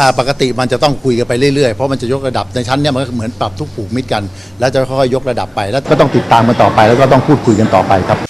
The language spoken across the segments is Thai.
อ่าปกติมันจะต้องคุยกันไปเรื่อยๆ เพราะมันจะยกระดับในชั้นเนี่ยมันก็เหมือนปรับทุกผูกมิตรกัน แล้วจะค่อยๆยกระดับไปแล้วก็ต้องติดตามกันต่อไป แล้วก็ต้องพูดคุยกันต่อไปครับ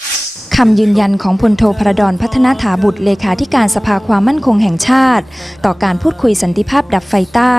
ำยืนยันของพลโทพระดอนพัฒนาถาบุตรเลขาธิการสภาความมั่นคงแห่งชาติ ต่อการพูดคุยสันติภาพดับไฟใต้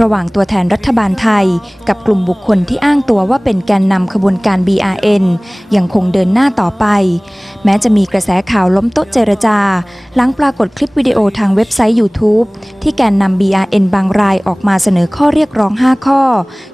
ระหว่างตัวแทนรัฐบาลไทย กับกลุ่มบุคคลที่อ้างตัวว่าเป็นแกนนำขบวนการ BRN ยังคงเดินหน้าต่อไป แม้จะมีกระแสข่าวล้มโต๊ะเจรจา หลังปรากฏคลิปวิดีโอทางเว็บไซต์ YouTube ที่แกนนำ BRN บางรายออกมาเสนอข้อเรียกร้อง 5 ข้อ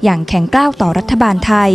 อย่างแข็งกร้าวต่อรัฐบาลไทย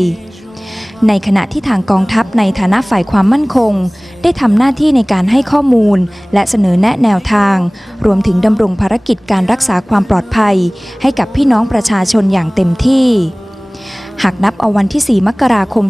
ในขณะที่ทางกองทัพในฐานะฝ่ายความมั่นคง ได้ทำหน้าที่ในการให้ข้อมูล และเสนอแนะแนวทาง รวมถึงดำรงภารกิจการรักษาความปลอดภัย ให้กับพี่น้องประชาชนอย่างเต็มที่หากนับเอาวันที่ 4 มกราคม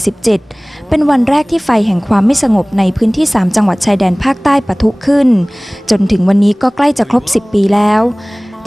2547 เป็นวันแรกที่ไฟแห่งความไม่สงบในพื้นที่ 3 จังหวัดชายแดนภาคใต้ปะทุขึ้น จนถึงวันนี้ก็ใกล้จะครบ 10 ปีแล้ว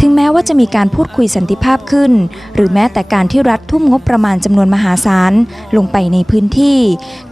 ถึงแม้ว่าจะมีการพูดคุยสันติภาพขึ้น หรือแม้แต่การที่รัฐทุ่มงบประมาณจำนวนมหาศาลลงไปในพื้นที่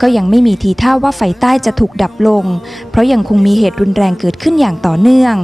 ก็ยังไม่มีทีท่าว่าไฟใต้จะถูกดับลง เพราะยังคงมีเหตุรุนแรงเกิดขึ้นอย่างต่อเนื่อง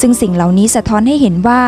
ซึ่งสิ่งเหล่านี้สะท้อนให้เห็นว่า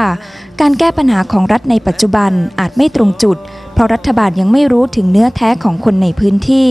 การแก้ปัญหาของรัฐในปัจจุบันอาจไม่ตรงจุด เพราะรัฐบาลยังไม่รู้ถึงเนื้อแท้ของคนในพื้นที่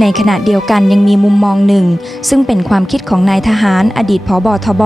ในขณะเดียวกันยังมีมุมมองหนึ่ง ซึ่งเป็นความคิดของนายทหาร อดีตผอบอทบ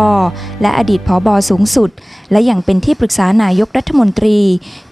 และอดีตผอบอสูงสุด และอยังเป็นที่ปรึกษานายกรัฐมนตรี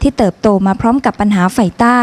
ที่เติบโตมาพร้อมกับปัญหาไฟใต้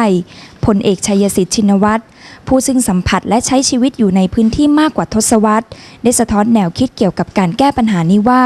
พลเอกชัยสิทธิ์ชินวัตรผู้ซึ่งสัมผัสและใช้ชีวิตอยู่ในพื้นที่มากกว่าทศวรรษ ได้สะท้อนแนวคิดเกี่ยวกับการแก้ปัญหานี้ว่า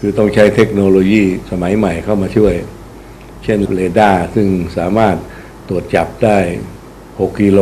คือต้องใช้เทคโนโลยีสมัยใหม่เข้ามาช่วย เช่นเรดาร์ซึ่งสามารถตรวจจับได้ 6 กิโล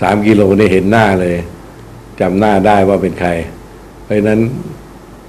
3กิโลได้เห็นหน้าเลยจำหน้าได้ว่าเป็นใคร เพราะนั้น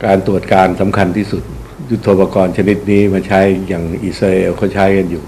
การตรวจการสำคัญที่สุด ยุทโธปกรณ์ชนิดนี้มาใช้อย่างอิสราเอลเขาใช้กันอยู่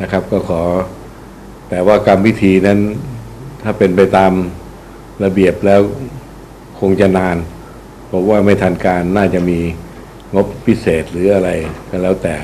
นะครับ ก็ขอ แต่ว่ากรรมวิธีนั้น ถ้าเป็นไปตามระเบียบแล้วคงจะนานเพราะว่าไม่ทันการน่าจะมีงบพิเศษหรืออะไรก็แล้วแต่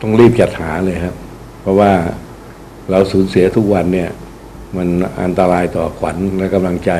ต้องรีบจัดหาเลยครับ เพราะว่าเราสูญเสียทุกวันเนี่ย มันอันตรายต่อขวัญและกำลังใจ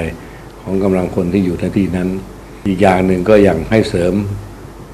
ของกำลังคนที่อยู่ในที่นั้น อีกอย่างหนึ่งก็อย่างให้เสริม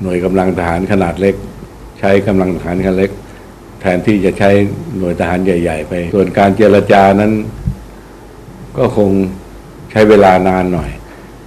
หน่วยกำลังทหารขนาดเล็ก ใช้กำลังทหารขนาดเล็ก แทนที่จะใช้หน่วยทหารใหญ่ ๆ ไป ส่วนการเจรจานั้น ก็คงใช้เวลานานหน่อย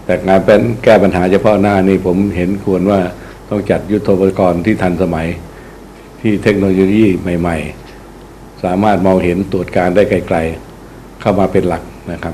แต่งานเป็นแก้ปัญหาเฉพาะหน้านี่ผมเห็นควรว่าต้องจัดยุทธปกรณ์ที่ทันสมัย ที่เทคโนโลยีใหม่ ๆ สามารถมองเห็นตรวจการได้ไกลๆ เข้ามาเป็นหลักนะครับ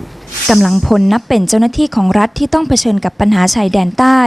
กำลังพลนับเป็นเจ้าหน้าที่ของรัฐที่ต้องเผชิญกับปัญหาชายแดนใต้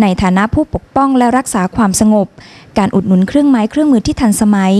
ในฐานะผู้ปกป้องและรักษาความสงบ การอุดหนุนเครื่องไม้เครื่องมือที่ทันสมัย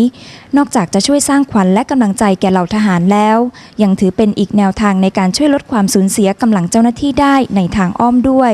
นอกจากจะช่วยสร้างขวัญและกำลังใจแก่เหล่าทหารแล้ว ยังถือเป็นอีกแนวทางในการช่วยลดความสูญเสียกำลังเจ้าหน้าที่ได้ในทางอ้อมด้วย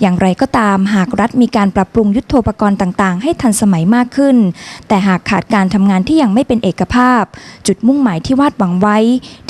อย่างไรก็ตามหากรัฐมีการปรับปรุงยุทโธปกรณ์ต่างๆ ให้ทันสมัยมากขึ้น แต่หากขาดการทำงานที่ยังไม่เป็นเอกภาพ จุดมุ่งหมายที่วาดหวังไว้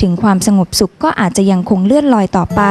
ถึงความสงบสุขก็อาจจะยังคงเลื่อนลอยต่อไป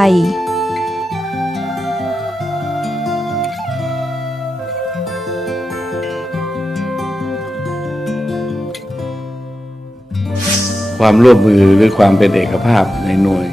ความร่วมมือหรือความเป็นเอกภาพในหน่วย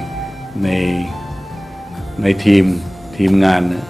ในในทีมทีมงานนะ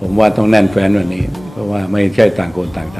ผมว่าต้องแน่นแฟ้นวันนี้ เพราะว่าไม่ใช่ต่างคนต่างท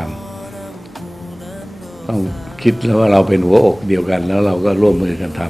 ำต้องคิดแล้วว่าเราเป็นหัวอกเดียวกัน แล้วเราก็ร่วมมือกันท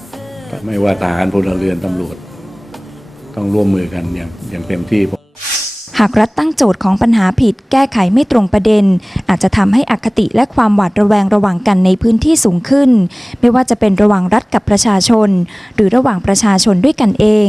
ำไม่ว่าทหารพลเรือนตำรวจ ต้องร่วมมือกันอย่างอย่างเต็มที่ หากรัฐตั้งโจทย์ของปัญหาผิดแก้ไขไม่ตรงประเด็น อาจจะทำให้อคติและความหวาดระแวงระหว่างกันในพื้นที่สูงขึ้น ไม่ว่าจะเป็นระหว่างรัฐกับประชาชน หรือระหว่างประชาชนด้วยกันเอง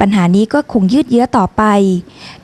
ปัญหานี้ก็คงยืดเยื้อต่อไป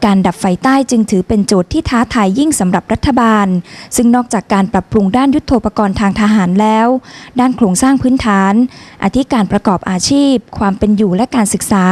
การดับไฟใต้จึงถือเป็นโจทย์ที่ท้าทายยิ่งสำหรับรัฐบาล ซึ่งนอกจากการปรับปรุงด้านยุทโธปกรณ์ทางทหารแล้ว ด้านโครงสร้างพื้นฐานอาทิการประกอบอาชีพ ความเป็นอยู่และการศึกษา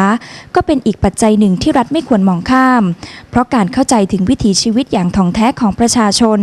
ก็เป็นอีกปัจจัยหนึ่งที่รัฐไม่ควรมองข้ามเพราะราะการเข้าใจถึงวิถีชีวิตอย่างท่องแท้ของประชาชน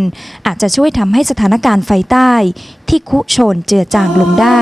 อาจจะช่วยทำให้สถานการณ์ไฟใต้ ที่คุโชนเจือจางลงได้